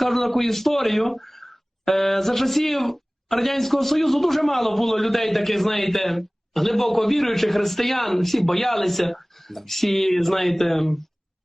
скажу таку історію. Е, За часів Радянського Союзу дуже мало було людей, таких, знаєте, глибоко віруючих християн. Всі боялися, всі, знаєте,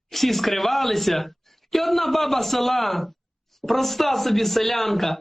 всі скривалися. І одна баба села, проста собі селянка,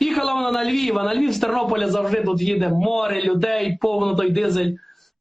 їхала вона на Львів, а на Львів з Тернополя завжди тут їде море людей, повно той дизель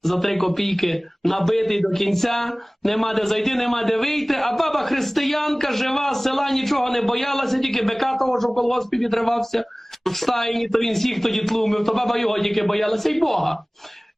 за три копійки, набитий до кінця, нема де зайти, нема де вийти. А баба християнка, жива, села нічого не боялася, тільки бика того, що в колгоспі відривався в стайні, то він всіх тоді тлумив, то баба його тільки боялася й Бога.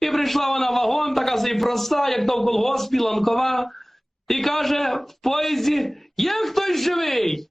І прийшла вона вагон, така собі проста, як в колгоспі, ланкова, і каже: в поїзді є хтось живий.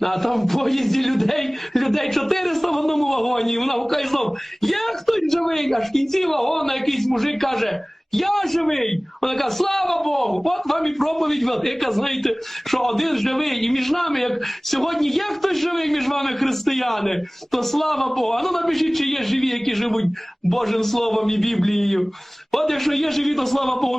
А там в поїзді людей, людей 400 в одному вагоні. Вона гукає знов, є хтось живий. Аж в кінці вагона якийсь мужик каже, я живий. Вона каже, слава Богу! От вам і проповідь велика, знаєте, що один живий. І між нами, як сьогодні є хтось живий між вами, християни, то слава Богу. А ну напишіть, чи є живі, які живуть Божим Словом і Біблією. От якщо є живі, то слава Богу,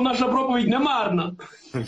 наша проповідь не марна.